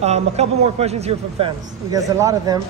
Um, a couple more questions here from fans. There's a lot of them.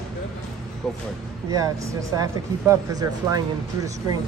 Go for it. Yeah, it's just I have to keep up because they're flying in through the screen.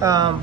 Um,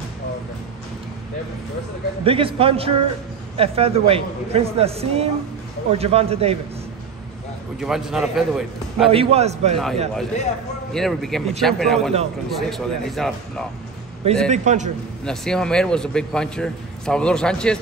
biggest puncher at featherweight, Prince Naseem or Gervonta Davis? Well, Gervonta's not a featherweight. No, I he was, but, no, he yeah. wasn't. He never became He a champion at pro- no. so then he's not. No. But he's a big puncher. Naseem Hamed was a big puncher. Salvador Sanchez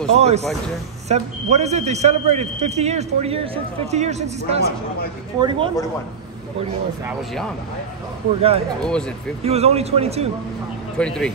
was Oh, a big it's puncher. sev- what is it? They celebrated 50 years, 40 years, 50 years since he's passed. 41? 41. 41. I was young. Poor guy. What was it? 50? He was only 22. 23.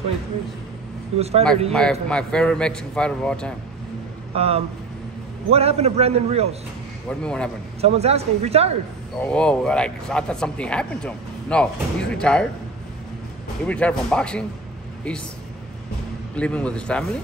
23. He was fighter My, my, year. my favorite Mexican fighter of all time. Um, what happened to Brandon Rios? What do you mean what happened? Someone's asking. He retired. Oh, whoa, like I thought something happened to him. No, he's retired. He retired from boxing. He's living with his family.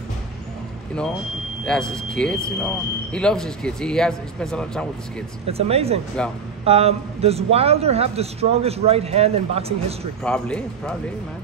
You know, he has his kids. You know, he loves his kids. He has he spends a lot of time with his kids. It's amazing. Yeah, Um, does Wilder have the strongest right hand in boxing history? probably, probably, man.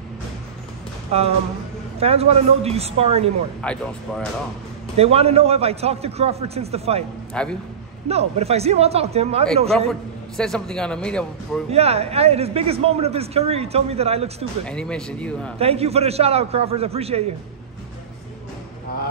Um, fans want to know, do you spar anymore? I don't spar at all. They want to know, have I talked to Crawford since the fight? Have you? No, but if I see him, I'll talk to him. I have Hey, no Crawford shame. said something on the media, Yeah, at his biggest moment of his career, he told me that I look stupid. and he mentioned you, huh? Thank you for the shout out, Crawford. I appreciate you.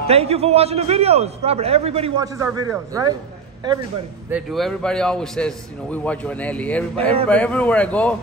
Thank you for watching the videos. Robert, everybody watches our videos, right? Everybody. They do. Everybody always says, you know, we watch you on Ellie. Everybody, everybody, everywhere I go,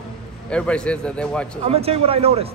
everybody says that they watch us. I'm gonna tell you what I noticed.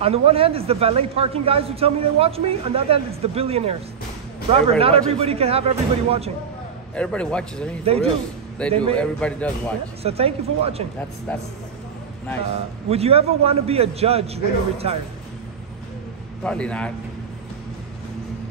On the one hand, is the valet parking guys who tell me they watch me. On the other hand, it's the billionaires. Robert, Everybody not watches. everybody can have everybody watching. Everybody watches. I mean, They do. They, They do. may- Everybody does watch. So thank you for watching. That's that's nice. Uh, would you ever want to be a judge when you retire? Probably not.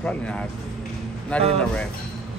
Probably not. Not even a Um, ref.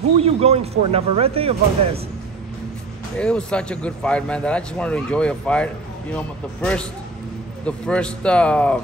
Who are you going for, Navarrete or Valdez? It was such a good fight, man. That I just wanted to enjoy a fight. You know, the first, the first uh,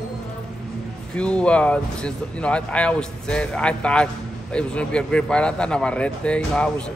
few, uh, since you know, I, I always said I thought it was gonna be a great fight. I thought Navarrete. You know, I was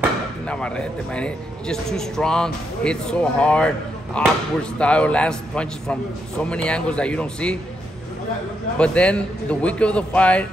Navarrete, man. He's just too strong. Hits so hard. Awkward style. Lands punches from so many angles that you don't see. But then the week of the fight,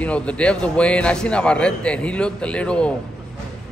you know, the day of the weigh-in, I seen Navarrete and he looked a little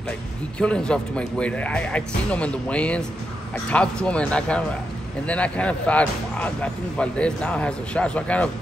like he killed himself to make weight. I I seen him in the weigh-ins. I talked to him and I kind of, and then I kind of thought, fuck, I think Valdez now has a shot. So I kind of,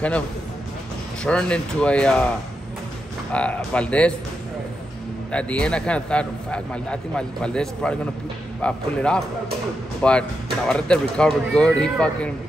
kind of turned into a uh, uh, Valdez. At the end, I kind of thought, fuck, Mal- I think Mal- Valdez is probably gonna uh, pull it off. But Navarrete recovered good. He fucking.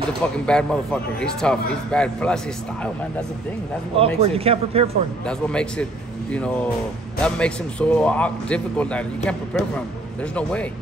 He's a fucking bad motherfucker. He's tough. He's bad. Plus his style, man. That's the thing. That's what makes Awkward. it. You can't prepare for him. That's what makes it, you know, that makes him so difficult that you can't prepare for him. There's no way.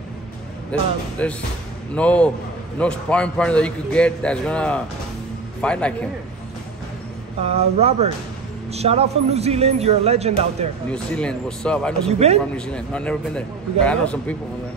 There's, Um, there's no no sparring partner that you could get that's gonna fight like him. Uh, Robert, shout out from New Zealand. You're a legend out there. New Zealand, what's up? I know Have some you people been? from New Zealand. No, I've never been there, but I know some people from there.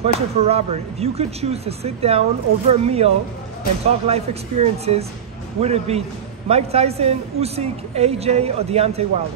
Question for Robert. If you could choose to sit down over a meal and talk life experiences, would it be Mike Tyson, Usyk, AJ, or Deontay Wilder?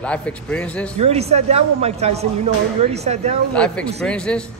Life experiences. You already sat down with Mike Tyson. You know him. You already sat down Life with Usyk. experiences.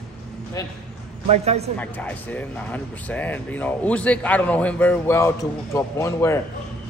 Mike Tyson. Mike Tyson, 100%. You know, Usyk, I don't know him very well to, to a point where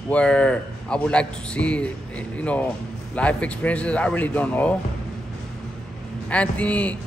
where I would like to see, eh, you know, life experiences. I really don't know. Anthony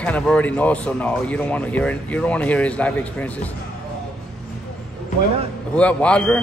kind of already know, so no, you don't want to hear it. You don't want to hear his life experiences. Why not? Who? Wilder?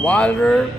Wilder,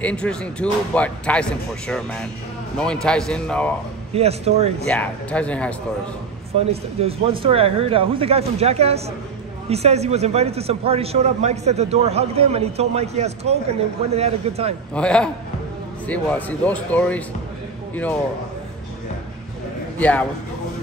interesting too, but Tyson for sure, man. Knowing Tyson, oh, He has stories. yeah, Tyson has stories. Funny. St- There's one story I heard. Uh, who's the guy from Jackass? He says he was invited to some party, showed up. Mike's at the door, hugged him, and he told Mike he has coke, and then went and had a good time. Oh yeah. See, well, see those stories, you know. Yeah,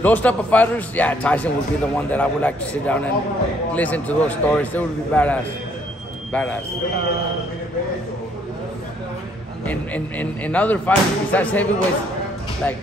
those type of fighters. Yeah, Tyson would be the one that I would like to sit down and listen to those stories. They would be badass, badass. In in in, in other fighters besides heavyweights, like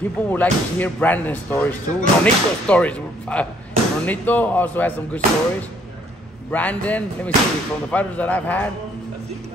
people would like to hear Brandon's stories too. Nonito's stories. Uh, Nonito also has some good stories. Brandon, let me see, from the fighters that I've had,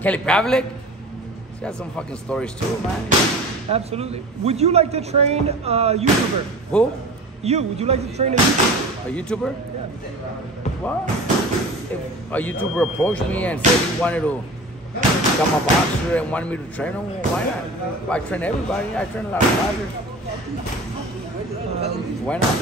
Kelly Pavlik, she has some fucking stories too, man. Absolutely. Would you like to train a YouTuber? Who? You? Would you like to train a YouTuber? A YouTuber? Yeah. Well, if a YouTuber approached me and said he wanted to become a boxer and wanted me to train him, well, why not? I train everybody. I train a lot of fighters. Um, why not?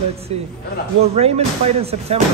Let's see. Will Raymond fight in September?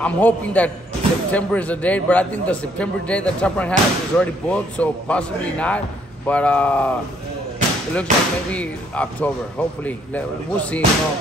I'm hoping that September is the date, but I think the September date that Top Rank has is already booked, so possibly not. But uh, it looks like maybe October. Hopefully, we'll see. You know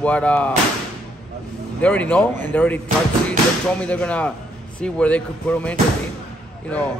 what? Uh, they already know, and they already tried to see. They told me they're gonna see where they could put him in. You know,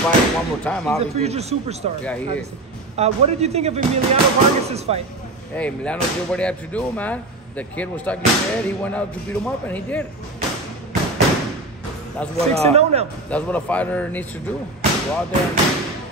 fight one more time. He's obviously. a future superstar. Yeah, he is. Uh, what did you think of Emiliano Vargas' fight? Hey, Milano did what he had to do, man. The kid was stuck in his head. He went out to beat him up, and he did. That's what. Six uh, and zero now. That's what a fighter needs to do. Go out there and,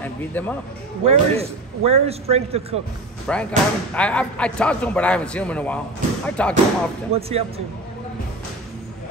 and beat them up. Where it is where is Frank the Cook? Frank? I haven't. I, I I talked to him, but I haven't seen him in a while. I talk to him often. What's he up to?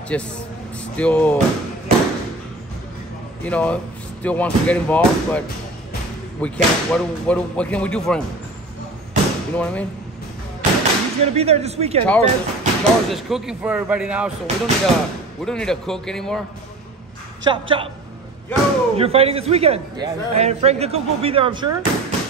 Just still, you know, still wants to get involved, but we can't. What do, what do, what can we do for him? You know what I mean? He's gonna be there this weekend. Charles, is, Charles is cooking for everybody now, so we don't need a we don't need a cook anymore. Chop chop. Yo! You're fighting this weekend. Yeah. And Frank Cook will be there, I'm sure.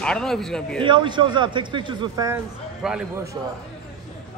I don't know if he's gonna be He always shows up, takes pictures with fans. Probably will show up.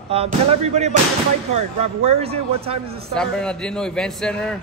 Um, tell everybody about the fight card, Robert. Where is it? What time is it San? Bernardino Event Center.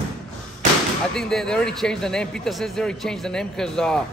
I think they, they already changed the name. Peter says they already changed the name because uh,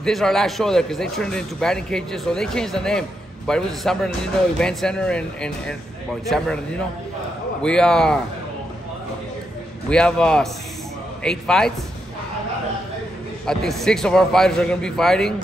this is our last show there because they turned it into batting cages, so they changed the name. But it was the San Bernardino Event Center and and, and well, San Bernardino. We uh we have uh eight fights. I think six of our fighters are gonna be fighting.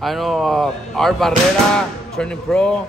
I know uh, Art Barrera turning pro,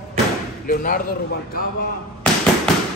Leonardo Rubalcaba.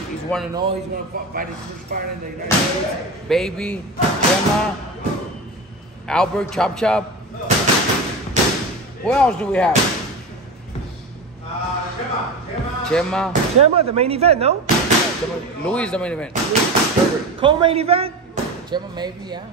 He's one and all. He's gonna fight his first fight in the United States. Baby, Gemma, Albert Chop Chop. What else do we have? Uh, Chema. Chema, the main event, no? Chema. Louis the main event. Co-main event? Maybe, yeah.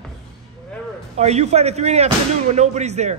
Or you fight at three in the afternoon when nobody's there.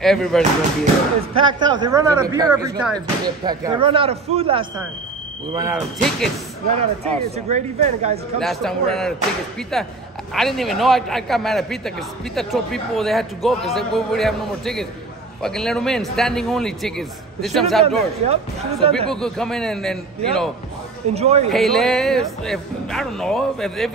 Everybody's gonna be there. It's packed out. They run out of beer packed- every gonna- time. gonna be a packed They run out of food last time. We ran out of tickets. Ran out of tickets. It's a great event, guys. Come Last time we ran out of tickets, Pita, I didn't even know. I, I got mad at Pita because Pita told people they had to go because they we already have no more tickets. Fucking let them in, standing only tickets. This time's outdoors. Yep, so people that. could come in and, and you know, Enjoy it. pay enjoy it. less. If I don't know if, if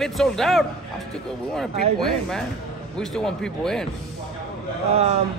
it's sold out, I'm still good. We want people in, man. We still want people in. Um,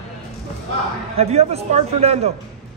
have you ever sparred Fernando?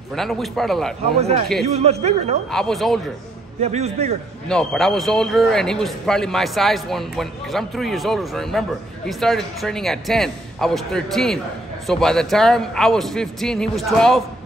Fernando, we sparred a lot. How was we that? kids. He was much bigger, no? I was older. Yeah, but he was bigger. No, but I was older, and he was probably my size when, when, because I'm three years older. So remember, he started training at 10. I was 13. So by the time I was 15, he was 12.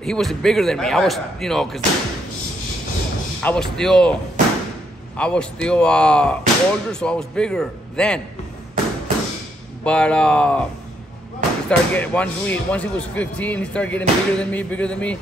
He was bigger than me. I was, you know, because I was still, I was still uh, older, so I was bigger then. But uh, he started getting once we once he was 15, he started getting bigger than me, bigger than me.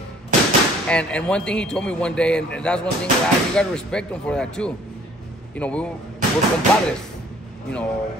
And and one thing he told me one day, and, and that's one thing you got to respect him for that too. You know, we were, we're compadres. You know,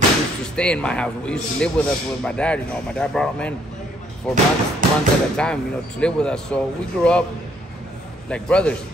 he used to stay in my house. We used to live with us with my dad. You know, my dad brought him in for months, months at a time. You know, to live with us. So we grew up like brothers.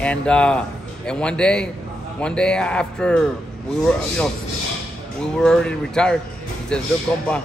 And uh, and one day, one day after we were, you know, we were already retired. He says, "Look, compa,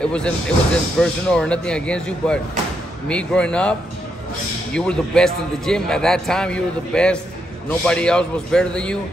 it wasn't it wasn't personal or nothing against you, but me growing up, you were the best in the gym at that time. You were the best. Nobody else was better than you.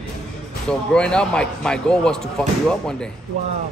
So growing up, my, my goal was to fuck you up one day Wow.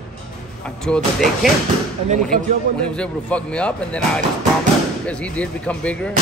until the day came. And then he when fucked you up one when he was able to fuck me up, and then I just promised because he did become bigger and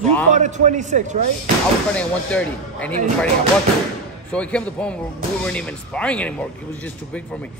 You fought at 26, right? I was fighting at 130, and he was fighting at 130. So it came to the point where we weren't even sparring anymore. It was just too big for me.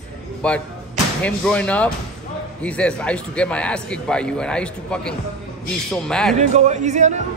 But him growing up, he says, I used to get my ass kicked by you, and I used to fucking be so mad. You didn't go easy on him?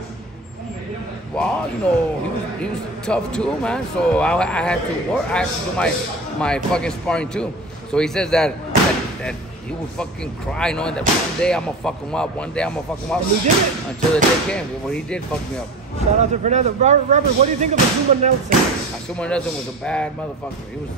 Well, you know, he was he was tough too, man. So I, I had to work. I had to do my my fucking sparring too. So he says that that, that he would fucking cry knowing that one day I'm gonna fuck him up. One day I'm gonna fuck him up. And he did it. until the day came when he did fuck me up. Shout out to Fernando. Robert, Robert what do you think of Azumah Nelson? Azumah Nelson was a bad motherfucker. He was.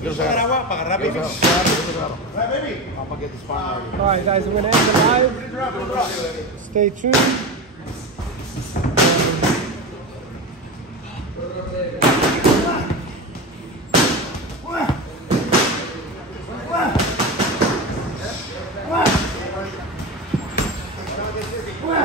He was Para agua, para agarrar, baby. I'm gonna get this sparring. All right, guys, we're going to end the live. Stay tuned.